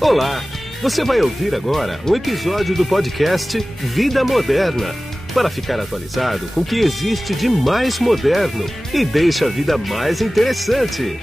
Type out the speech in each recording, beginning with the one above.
Olá! Você vai ouvir agora um episódio do podcast Vida Moderna para ficar atualizado com o que existe de mais moderno e deixa a vida mais interessante.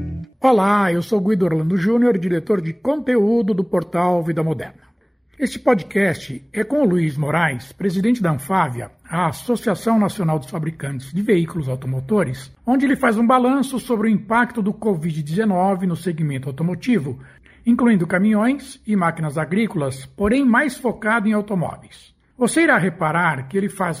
Olá, eu sou Guido Orlando Júnior, diretor de conteúdo do portal Vida Moderna. Este podcast é com o Luiz Moraes, presidente da Anfávia, a Associação Nacional dos Fabricantes de Veículos Automotores, onde ele faz um balanço sobre o impacto do Covid-19 no segmento automotivo, incluindo caminhões e máquinas agrícolas, porém mais focado em automóveis. Você irá reparar que ele faz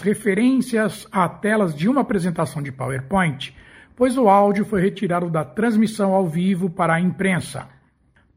referências a telas de uma apresentação de PowerPoint, pois o áudio foi retirado da transmissão ao vivo para a imprensa.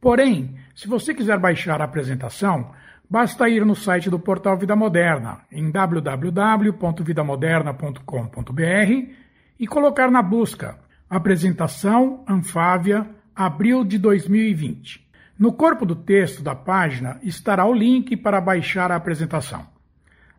Porém, se você quiser baixar a apresentação, Basta ir no site do portal Vida Moderna, em www.vidamoderna.com.br e colocar na busca Apresentação Anfávia, abril de 2020. No corpo do texto da página estará o link para baixar a apresentação.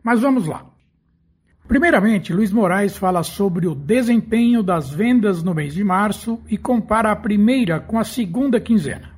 Mas vamos lá. Primeiramente, Luiz Moraes fala sobre o desempenho das vendas no mês de março e compara a primeira com a segunda quinzena.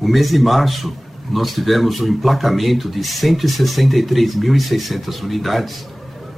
O mês de março nós tivemos um emplacamento de 163.600 unidades,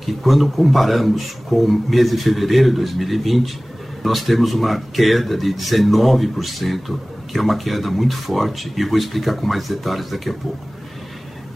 que quando comparamos com o mês de fevereiro de 2020, nós temos uma queda de 19%, que é uma queda muito forte, e eu vou explicar com mais detalhes daqui a pouco.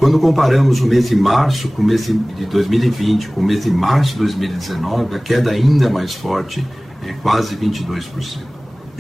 Quando comparamos o mês de março com o mês de 2020 com o mês de março de 2019, a queda ainda mais forte é quase 22%.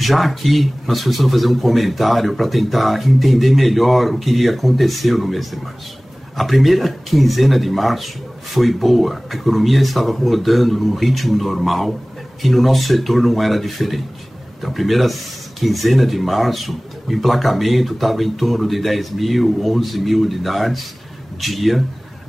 Já aqui, nós precisamos fazer um comentário para tentar entender melhor o que aconteceu no mês de março. A primeira quinzena de março foi boa, a economia estava rodando num ritmo normal e no nosso setor não era diferente. Então, a primeira quinzena de março, o emplacamento estava em torno de 10 mil, 11 mil unidades dia,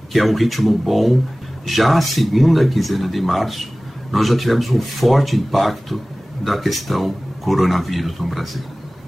que é um ritmo bom. Já a segunda quinzena de março, nós já tivemos um forte impacto da questão coronavírus no Brasil.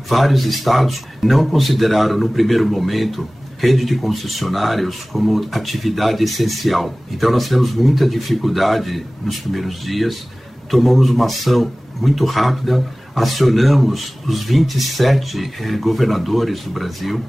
Vários estados não consideraram no primeiro momento rede de concessionários como atividade essencial. Então nós tivemos muita dificuldade nos primeiros dias, tomamos uma ação muito rápida, acionamos os 27 eh, governadores do Brasil,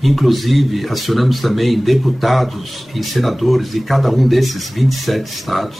inclusive acionamos também deputados e senadores de cada um desses 27 estados,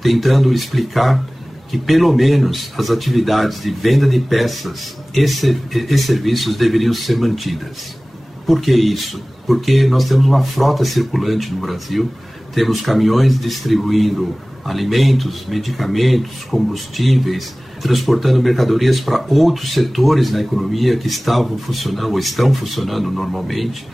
tentando explicar que pelo menos as atividades de venda de peças e, e serviços deveriam ser mantidas. Por que isso? Porque nós temos uma frota circulante no Brasil, temos caminhões distribuindo alimentos, medicamentos, combustíveis, transportando mercadorias para outros setores na economia que estavam funcionando ou estão funcionando normalmente,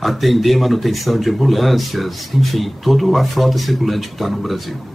atender manutenção de ambulâncias, enfim, toda a frota circulante que está no Brasil.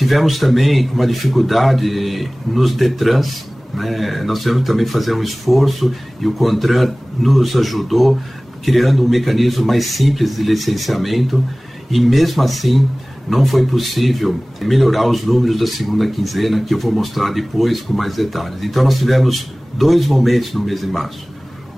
Tivemos também uma dificuldade nos Detrans, né? nós tivemos também fazer um esforço e o CONTRAN nos ajudou, criando um mecanismo mais simples de licenciamento e mesmo assim não foi possível melhorar os números da segunda quinzena, que eu vou mostrar depois com mais detalhes. Então nós tivemos dois momentos no mês de março.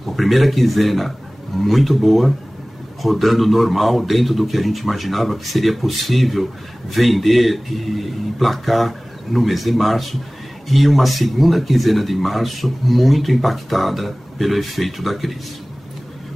A primeira quinzena muito boa, rodando normal, dentro do que a gente imaginava que seria possível vender e emplacar no mês de março, e uma segunda quinzena de março muito impactada pelo efeito da crise.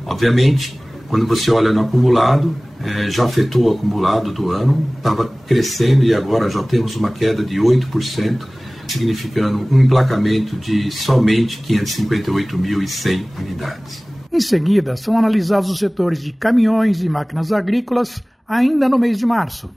Obviamente, quando você olha no acumulado, é, já afetou o acumulado do ano, estava crescendo e agora já temos uma queda de 8%, significando um emplacamento de somente 558.100 unidades. Em seguida, são analisados os setores de caminhões e máquinas agrícolas, ainda no mês de março.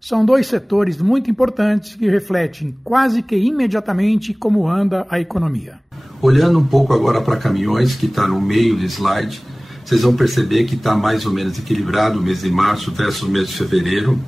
São dois setores muito importantes que refletem quase que imediatamente como anda a economia. Olhando um pouco agora para caminhões, que está no meio do slide, vocês vão perceber que está mais ou menos equilibrado o mês de março versus o mês de fevereiro,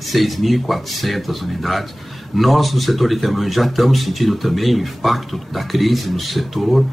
6.400 unidades. Nós, no setor de caminhões, já estamos sentindo também o impacto da crise no setor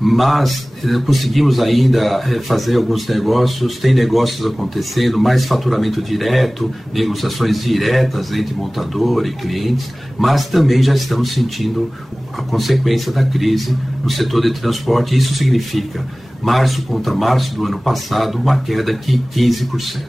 mas eh, conseguimos ainda eh, fazer alguns negócios, tem negócios acontecendo, mais faturamento direto, negociações diretas entre montador e clientes, mas também já estamos sentindo a consequência da crise no setor de transporte. Isso significa, março contra março do ano passado, uma queda de 15%.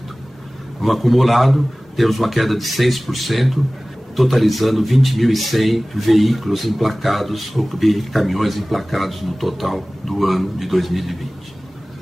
No acumulado, temos uma queda de 6%, totalizando 20.100 veículos emplacados ou caminhões emplacados no total do ano de 2020.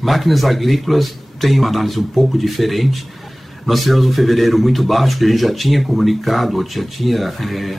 Máquinas agrícolas têm uma análise um pouco diferente. Nós tivemos um fevereiro muito baixo, que a gente já tinha comunicado ou já tinha é,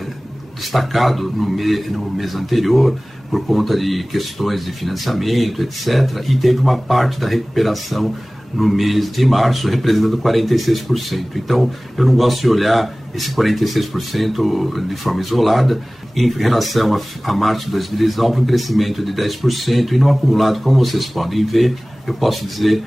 destacado no, me, no mês anterior, por conta de questões de financiamento, etc. E teve uma parte da recuperação no mês de março, representando 46%. Então, eu não gosto de olhar esse 46% de forma isolada. Em relação a, a março de 2019, um crescimento de 10%, e no acumulado, como vocês podem ver, eu posso dizer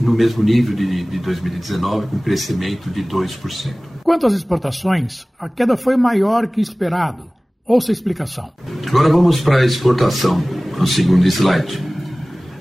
no mesmo nível de, de 2019, com crescimento de 2%. Quanto às exportações, a queda foi maior que esperado. Ouça a explicação. Agora vamos para a exportação, no segundo slide.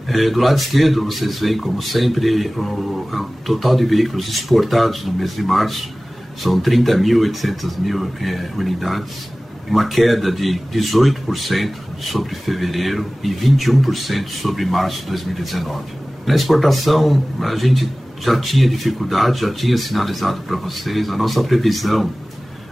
É, do lado esquerdo, vocês veem, como sempre, o, o, total de veículos exportados no mês de março. São 30.800 mil é, unidades, uma queda de 18% sobre fevereiro e 21% sobre março de 2019. Na exportação, a gente já tinha dificuldade, já tinha sinalizado para vocês, a nossa previsão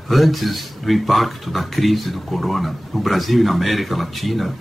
antes do impacto da crise do corona no Brasil e na América Latina,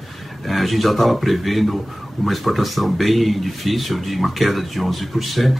é, a gente já estava prevendo uma exportação bem difícil, de uma queda de 11%,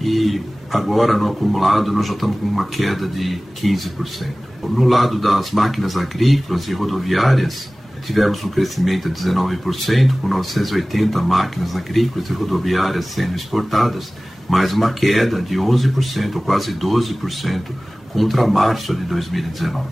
e agora no acumulado nós já estamos com uma queda de 15%. No lado das máquinas agrícolas e rodoviárias, tivemos um crescimento de 19%, com 980 máquinas agrícolas e rodoviárias sendo exportadas, mais uma queda de 11%, ou quase 12%, contra março de 2019.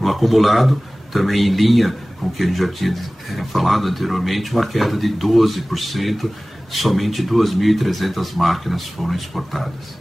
No acumulado, também em linha com o que a gente já tinha é, falado anteriormente, uma queda de 12%, somente 2.300 máquinas foram exportadas.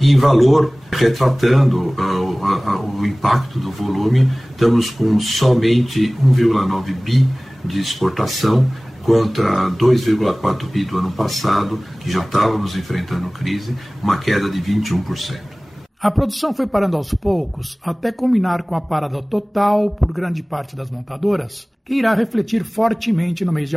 E em valor, retratando uh, o impacto do volume, estamos com somente 1,9 bi de exportação contra 2,4 bi do ano passado, que já estávamos enfrentando crise, uma queda de 21%. A produção foi parando aos poucos, até culminar com a parada total por grande parte das montadoras, que irá refletir fortemente no mês de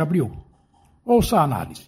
abril. Ouça a análise.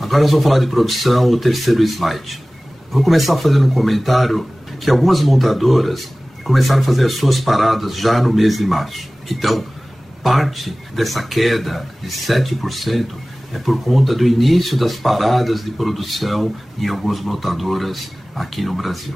Agora nós vamos falar de produção, o terceiro slide. Vou começar fazendo um comentário que algumas montadoras começaram a fazer as suas paradas já no mês de março. Então, parte dessa queda de 7% é por conta do início das paradas de produção em algumas montadoras aqui no Brasil.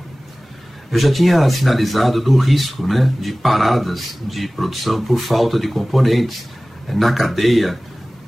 Eu já tinha sinalizado do risco né, de paradas de produção por falta de componentes eh, na cadeia,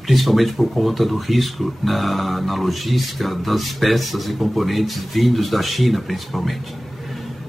principalmente por conta do risco na, na logística das peças e componentes vindos da China, principalmente.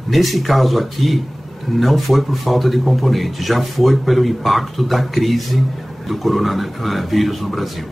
Nesse caso aqui, não foi por falta de componentes, já foi pelo impacto da crise do coronavírus no Brasil.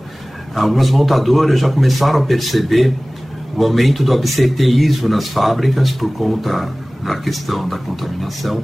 Algumas montadoras já começaram a perceber o aumento do absenteísmo nas fábricas por conta da questão da contaminação.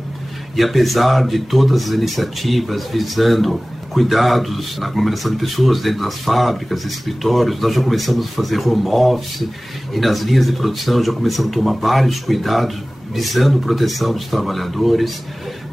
E apesar de todas as iniciativas visando cuidados na aglomeração de pessoas dentro das fábricas, escritórios, nós já começamos a fazer home office e nas linhas de produção já começamos a tomar vários cuidados visando proteção dos trabalhadores.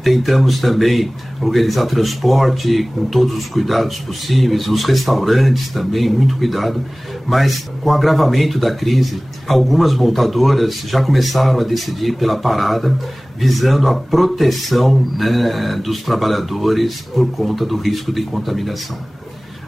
Tentamos também organizar transporte com todos os cuidados possíveis, os restaurantes também, muito cuidado. Mas com o agravamento da crise, algumas montadoras já começaram a decidir pela parada, visando a proteção né, dos trabalhadores por conta do risco de contaminação.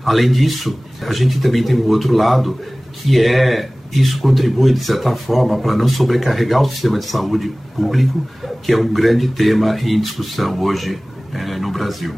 Além disso, a gente também tem um outro lado que é isso contribui, de certa forma, para não sobrecarregar o sistema de saúde público, que é um grande tema em discussão hoje é, no Brasil.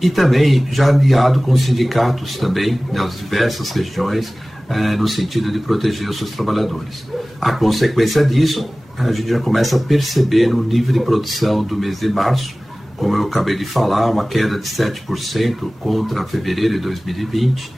E também já aliado com os sindicatos também, das diversas regiões, é, no sentido de proteger os seus trabalhadores. A consequência disso, a gente já começa a perceber no nível de produção do mês de março, como eu acabei de falar, uma queda de 7% contra fevereiro de 2020,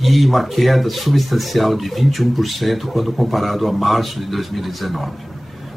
e uma queda substancial de 21% quando comparado a março de 2019.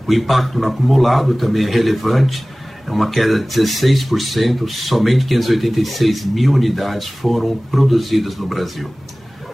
O impacto no acumulado também é relevante, é uma queda de 16%, somente 586 mil unidades foram produzidas no Brasil.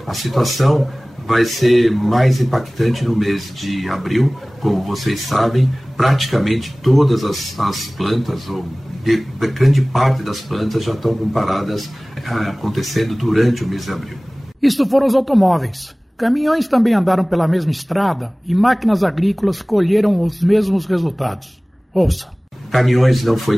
A situação vai ser mais impactante no mês de abril, como vocês sabem, praticamente todas as, as plantas, ou de, de grande parte das plantas, já estão comparadas ah, acontecendo durante o mês de abril. Isto foram os automóveis. Caminhões também andaram pela mesma estrada e máquinas agrícolas colheram os mesmos resultados. Ouça. Caminhões não foi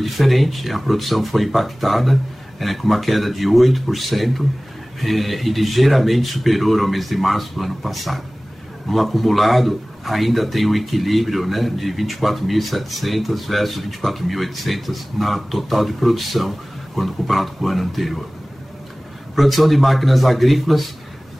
diferente, a produção foi impactada, é, com uma queda de 8% é, e ligeiramente superior ao mês de março do ano passado. No acumulado, ainda tem um equilíbrio né, de 24.700 versus 24.800 na total de produção, quando comparado com o ano anterior. Produção de máquinas agrícolas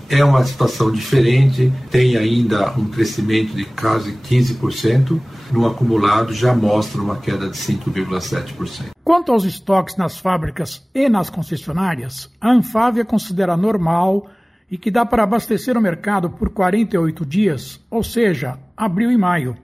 é uma situação diferente, tem ainda um crescimento de quase 15%, no acumulado já mostra uma queda de 5,7%. Quanto aos estoques nas fábricas e nas concessionárias, a Anfávia considera normal e que dá para abastecer o mercado por 48 dias, ou seja, abril e maio.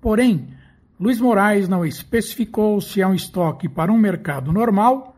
Porém, Luiz Moraes não especificou se é um estoque para um mercado normal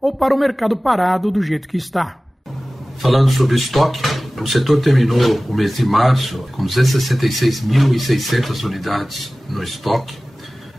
ou para o mercado parado do jeito que está. Falando sobre estoque, o setor terminou o mês de março com 266.600 unidades no estoque,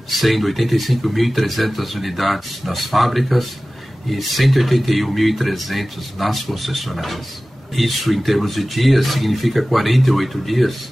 sendo 85.300 unidades nas fábricas e 181.300 nas concessionárias. Isso, em termos de dias, significa 48 dias,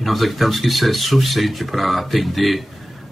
e nós acreditamos que isso é suficiente para atender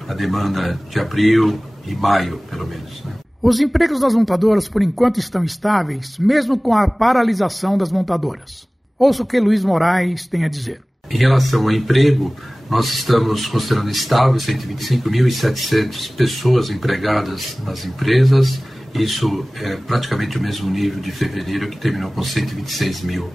a demanda de abril e maio, pelo menos. Né? Os empregos das montadoras, por enquanto, estão estáveis, mesmo com a paralisação das montadoras. Ouça o que Luiz Moraes tem a dizer. Em relação ao emprego, nós estamos considerando estável 125.700 pessoas empregadas nas empresas. Isso é praticamente o mesmo nível de fevereiro, que terminou com 126 mil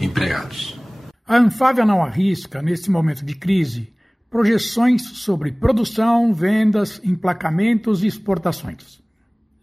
empregados. A Anfávia não arrisca, neste momento de crise, projeções sobre produção, vendas, emplacamentos e exportações.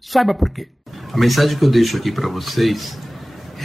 Saiba por quê. A mensagem que eu deixo aqui para vocês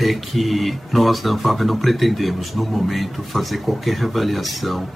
é que nós da Anfávia não pretendemos, no momento, fazer qualquer avaliação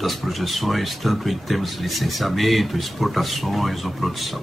das projeções, tanto em termos de licenciamento, exportações ou produção.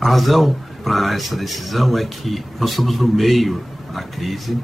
A razão para essa decisão é que nós estamos no meio da crise,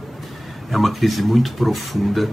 é uma crise muito profunda,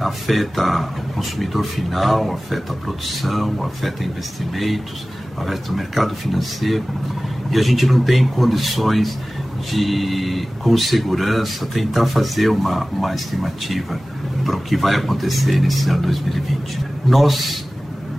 afeta o consumidor final, afeta a produção, afeta investimentos, afeta o mercado financeiro e a gente não tem condições de, com segurança, tentar fazer uma, uma estimativa para o que vai acontecer nesse ano 2020. Nós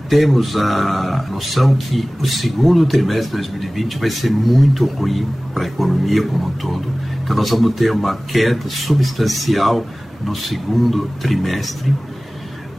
temos a noção que o segundo trimestre de 2020 vai ser muito ruim para a economia como um todo. Então, nós vamos ter uma queda substancial no segundo trimestre.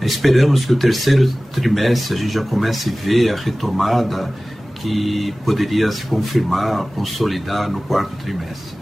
Esperamos que o terceiro trimestre a gente já comece a ver a retomada que poderia se confirmar, consolidar no quarto trimestre.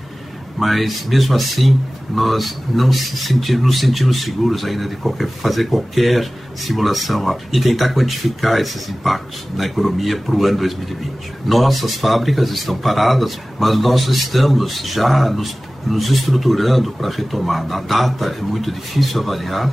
Mas mesmo assim, nós não nos sentimos seguros ainda de qualquer, fazer qualquer simulação e tentar quantificar esses impactos na economia para o ano 2020. Nossas fábricas estão paradas, mas nós estamos já nos, nos estruturando para a retomada. A data é muito difícil avaliar,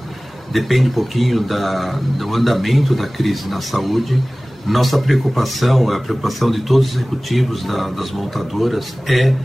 depende um pouquinho da, do andamento da crise na saúde nossa preocupação, a preocupação de todos os executivos da, das montadoras é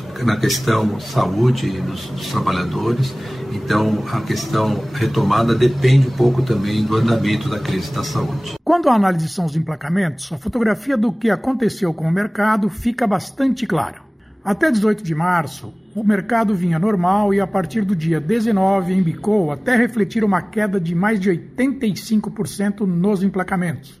na questão saúde dos, dos trabalhadores. Então, a questão retomada depende um pouco também do andamento da crise da saúde. Quando a análise são os emplacamentos, a fotografia do que aconteceu com o mercado fica bastante clara. Até 18 de março, o mercado vinha normal e a partir do dia 19 embicou até refletir uma queda de mais de 85% nos emplacamentos.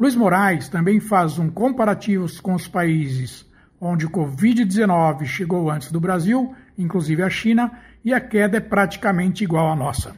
Luiz Moraes também faz um comparativo com os países onde o Covid-19 chegou antes do Brasil, inclusive a China, e a queda é praticamente igual à nossa.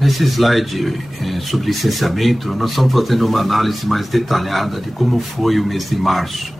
Nesse slide eh, sobre licenciamento, nós estamos fazendo uma análise mais detalhada de como foi o mês de março.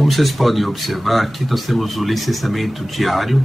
Como vocês podem observar, aqui nós temos o licenciamento diário,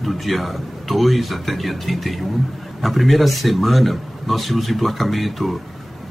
do dia 2 até dia 31. Na primeira semana, nós tínhamos emplacamento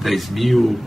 10 mil,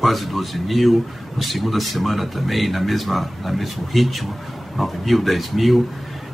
quase 12 mil, na segunda semana também, na mesma, na mesmo ritmo, 9 mil, 10 mil,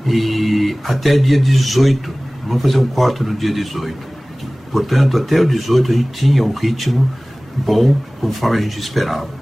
e até dia 18, vamos fazer um corte no dia 18. Portanto, até o 18 a gente tinha um ritmo bom, conforme a gente esperava.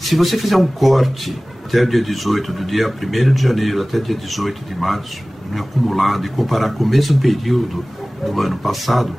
Se você fizer um corte até o dia 18, do dia 1 de janeiro até dia 18 de março, no acumulado, e comparar com o mesmo período do ano passado,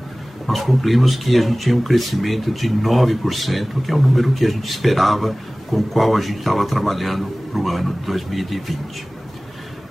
nós concluímos que a gente tinha um crescimento de 9%, que é o número que a gente esperava, com o qual a gente estava trabalhando para o ano de 2020.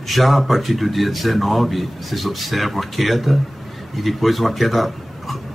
Já a partir do dia 19, vocês observam a queda e depois uma queda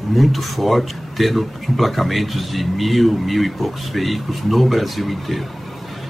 muito forte, tendo emplacamentos de mil, mil e poucos veículos no Brasil inteiro.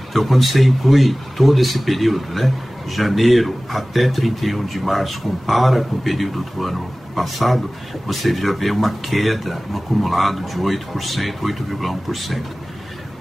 Então, quando você inclui todo esse período, né, janeiro até 31 de março, compara com o período do ano passado, você já vê uma queda, um acumulado de 8%, 8,1%.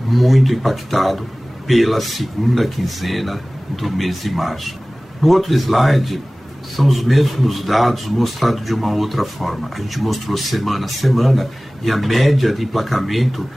Muito impactado pela segunda quinzena do mês de março. No outro slide, são os mesmos dados mostrados de uma outra forma. A gente mostrou semana a semana e a média de emplacamento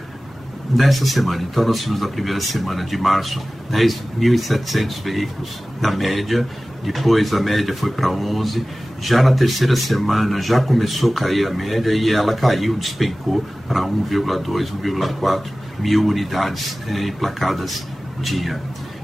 nessa semana. Então, nós tínhamos na primeira semana de março 10.700 veículos na média, depois a média foi para 11, já na terceira semana já começou a cair a média e ela caiu, despencou para 1,2, 1,4 mil unidades é, emplacadas dia.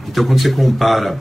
Então, quando você compara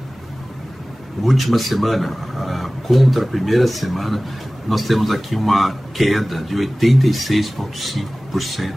a última semana a, contra a primeira semana, nós temos aqui uma queda de 86,5%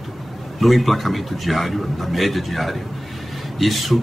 no emplacamento diário, na média diária. Isso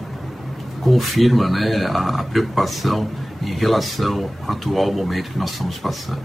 confirma né, a, a preocupação em relação ao atual momento que nós estamos passando.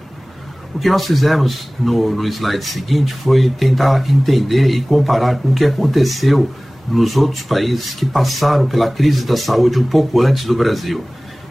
O que nós fizemos no, no slide seguinte foi tentar entender e comparar com o que aconteceu nos outros países que passaram pela crise da saúde um pouco antes do Brasil.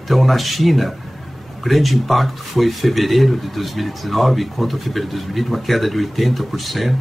Então, na China, o grande impacto foi fevereiro de 2019 contra fevereiro de 2020, uma queda de 80%.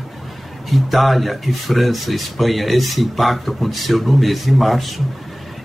Itália e França, Espanha, esse impacto aconteceu no mês de março.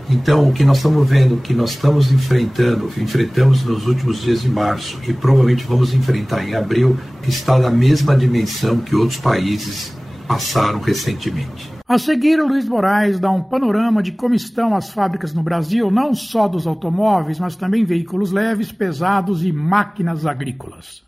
Então, o que nós estamos vendo, o que nós estamos enfrentando, enfrentamos nos últimos dias de março e provavelmente vamos enfrentar em abril, está na mesma dimensão que outros países passaram recentemente. A seguir, o Luiz Moraes dá um panorama de como estão as fábricas no Brasil, não só dos automóveis, mas também veículos leves, pesados e máquinas agrícolas.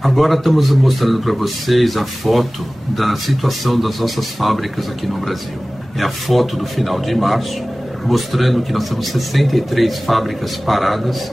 Agora estamos mostrando para vocês a foto da situação das nossas fábricas aqui no Brasil. É a foto do final de março, mostrando que nós temos 63 fábricas paradas,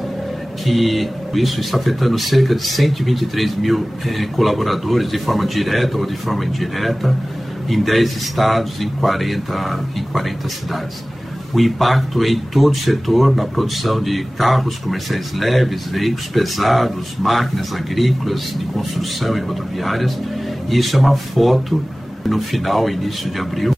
que isso está afetando cerca de 123 mil eh, colaboradores de forma direta ou de forma indireta em 10 estados, em 40, em 40 cidades. O impacto em todo o setor, na produção de carros comerciais leves, veículos pesados, máquinas agrícolas, de construção e rodoviárias. Isso é uma foto no final, início de abril.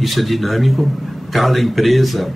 Isso é dinâmico. Cada empresa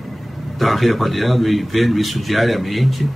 está reavaliando e vendo isso diariamente.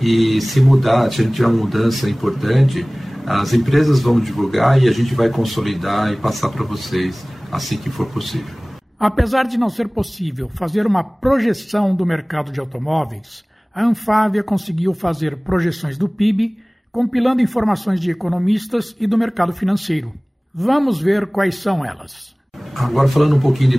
E se mudar, se a gente tiver uma mudança importante, as empresas vão divulgar e a gente vai consolidar e passar para vocês assim que for possível. Apesar de não ser possível fazer uma projeção do mercado de automóveis, a Anfávia conseguiu fazer projeções do PIB, compilando informações de economistas e do mercado financeiro. Vamos ver quais são elas. Agora, falando um pouquinho de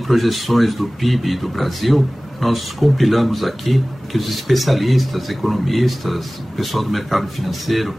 projeções do PIB do Brasil, nós compilamos aqui que os especialistas, economistas, pessoal do mercado financeiro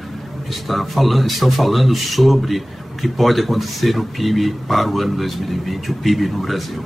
está falando, estão falando sobre o que pode acontecer no PIB para o ano 2020, o PIB no Brasil.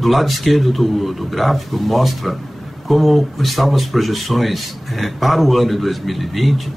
Do lado esquerdo do, do gráfico mostra como estavam as projeções é, para o ano de 2020,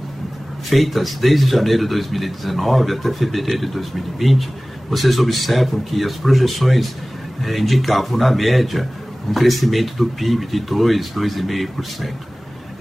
feitas desde janeiro de 2019 até fevereiro de 2020. Vocês observam que as projeções é, indicavam, na média, um crescimento do PIB de 2, 2,5%.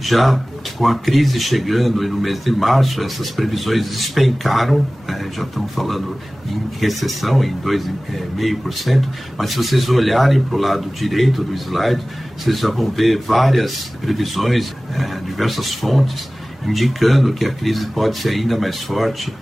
Já com a crise chegando no mês de março, essas previsões despencaram, é, já estamos falando em recessão, em 2,5%, mas se vocês olharem para o lado direito do slide, vocês já vão ver várias previsões, é, diversas fontes, indicando que a crise pode ser ainda mais forte,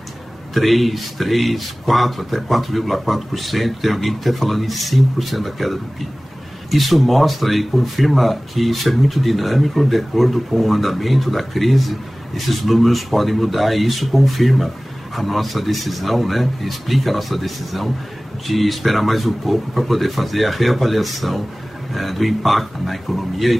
3, 3, 4, até 4,4%, tem alguém até falando em 5% da queda do PIB. Isso mostra e confirma que isso é muito dinâmico, de acordo com o andamento da crise, esses números podem mudar e isso confirma a nossa decisão, né? explica a nossa decisão de esperar mais um pouco para poder fazer a reavaliação eh, do impacto na economia e,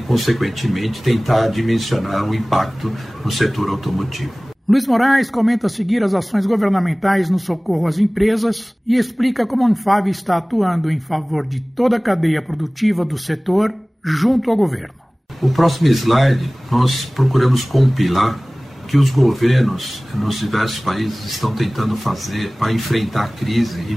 consequentemente, tentar dimensionar o impacto no setor automotivo. Luiz Moraes comenta seguir as ações governamentais no socorro às empresas e explica como a Anfave está atuando em favor de toda a cadeia produtiva do setor junto ao governo. O próximo slide, nós procuramos compilar que os governos nos diversos países estão tentando fazer para enfrentar a crise e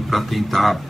para tentar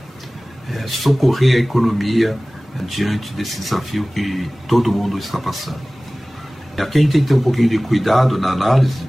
é, socorrer a economia diante desse desafio que todo mundo está passando. Aqui a gente tem que ter um pouquinho de cuidado na análise,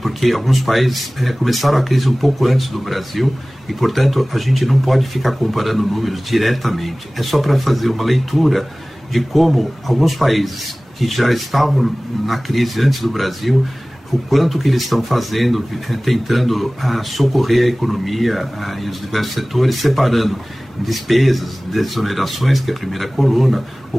porque alguns países é, começaram a crise um pouco antes do Brasil e, portanto, a gente não pode ficar comparando números diretamente. É só para fazer uma leitura de como alguns países que já estavam na crise antes do Brasil, o quanto que eles estão fazendo, eh, tentando ah, socorrer a economia ah, e os diversos setores, separando despesas, desonerações, que é a primeira coluna, o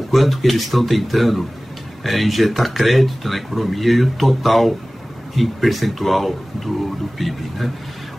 quanto que eles estão tentando é, injetar crédito na economia e o total em percentual do, do PIB. Né?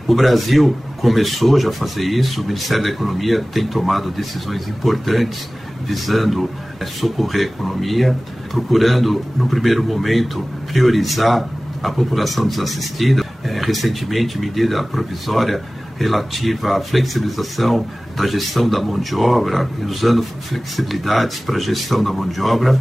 O Brasil começou já a fazer isso, o Ministério da Economia tem tomado decisões importantes visando é, socorrer a economia, procurando, no primeiro momento, priorizar a população desassistida. É, recentemente, medida provisória relativa à flexibilização da gestão da mão de obra, usando flexibilidades para a gestão da mão de obra,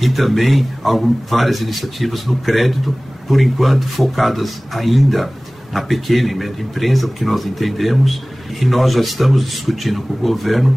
e também algumas, várias iniciativas no crédito, por enquanto focadas ainda na pequena e média empresa, o que nós entendemos, e nós já estamos discutindo com o governo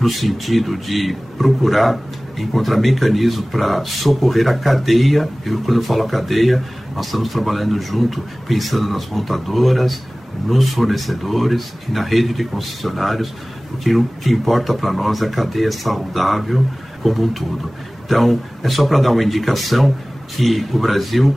no sentido de procurar encontrar mecanismos para socorrer a cadeia. Eu, quando eu falo cadeia, nós estamos trabalhando junto, pensando nas montadoras, nos fornecedores e na rede de concessionários. O que, o que importa para nós é a cadeia saudável como um todo. Então, é só para dar uma indicação que o Brasil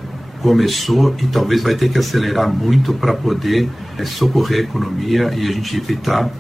começou e talvez vai ter que acelerar muito para poder é, socorrer a economia e a gente evitar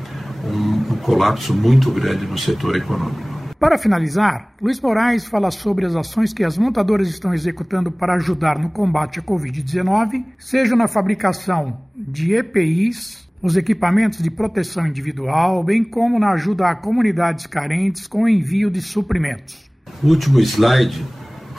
um, um colapso muito grande no setor econômico. Para finalizar, Luiz Moraes fala sobre as ações que as montadoras estão executando para ajudar no combate à Covid-19, seja na fabricação de EPIs, os equipamentos de proteção individual, bem como na ajuda a comunidades carentes com envio de suprimentos. O último slide,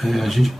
é, a gente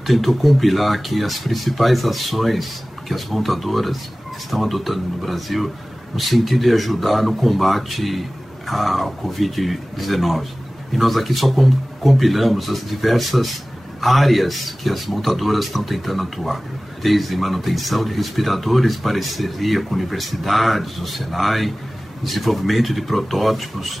tentou compilar aqui as principais ações que as montadoras estão adotando no Brasil no sentido de ajudar no combate ao Covid-19. E nós aqui só compilamos as diversas áreas que as montadoras estão tentando atuar, desde manutenção de respiradores, parceria com universidades, o Senai, desenvolvimento de protótipos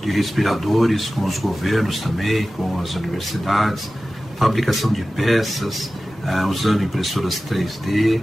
de respiradores com os governos também, com as universidades, fabricação de peças, uh, usando impressoras 3D,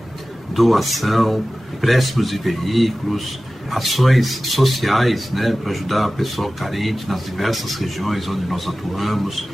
doação, empréstimos de veículos, ações sociais né, para ajudar o pessoal carente nas diversas regiões onde nós atuamos,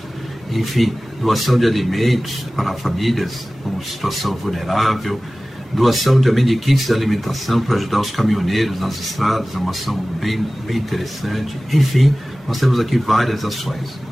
enfim, doação de alimentos para famílias com situação vulnerável, doação também de kits de alimentação para ajudar os caminhoneiros nas estradas, é uma ação bem, bem interessante. Enfim, nós temos aqui várias ações.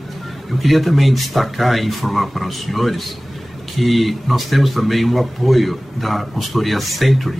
Eu queria também destacar e informar para os senhores que nós temos também um apoio da consultoria Century,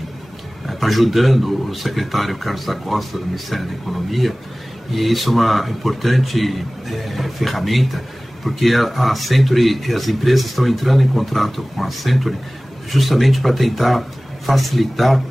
está ajudando o secretário Carlos da Costa do Ministério da Economia e isso é uma importante é, ferramenta porque a, a Century e as empresas estão entrando em contrato com a Century justamente para tentar facilitar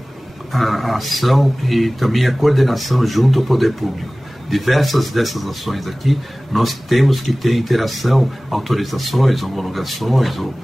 a, a ação e também a coordenação junto ao poder público diversas dessas ações aqui, nós temos que ter interação, autorizações, homologações, ou,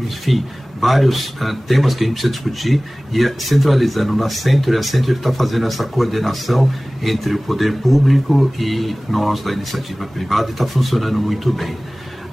enfim, vários uh, temas que a gente precisa discutir e centralizando na Centro, e a Centro está fazendo essa coordenação entre o poder público e nós da iniciativa privada e está funcionando muito bem.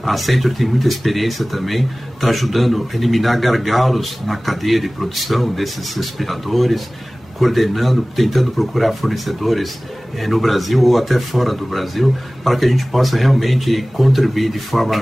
A Centro tem muita experiência também, está ajudando a eliminar gargalos na cadeia de produção desses respiradores, coordenando, tentando procurar fornecedores eh, no Brasil ou até fora do Brasil, para que a gente possa realmente contribuir de forma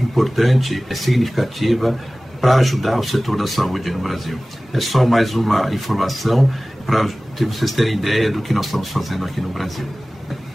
importante, significativa para ajudar o setor da saúde no Brasil. É só mais uma informação para vocês terem ideia do que nós estamos fazendo aqui no Brasil.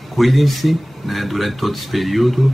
Cuidem-se né, durante todo esse período,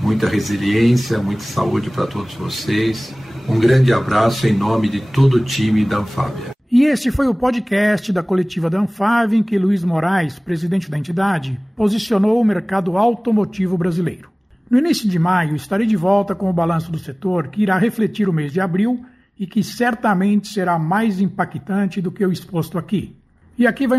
muita resiliência, muita saúde para todos vocês. Um grande abraço em nome de todo o time da Anfávia. E este foi o podcast da coletiva da Anfávia em que Luiz Moraes, presidente da entidade, posicionou o mercado automotivo brasileiro. No início de maio, estarei de volta com o balanço do setor, que irá refletir o mês de abril e que certamente será mais impactante do que o exposto aqui. E aqui vai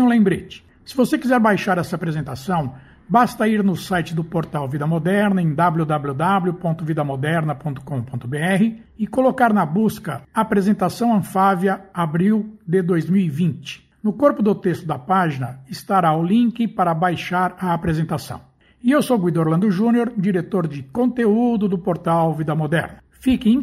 um lembrete. Se você quiser baixar essa apresentação, basta ir no site do portal Vida Moderna em www.vidamoderna.com.br e colocar na busca Apresentação Anfávia Abril de 2020. No corpo do texto da página estará o link para baixar a apresentação. E eu sou Guido Orlando Júnior, diretor de conteúdo do portal Vida Moderna. Fique em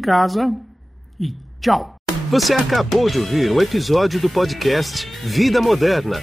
casa e tchau. Você acabou de ouvir um episódio do podcast Vida Moderna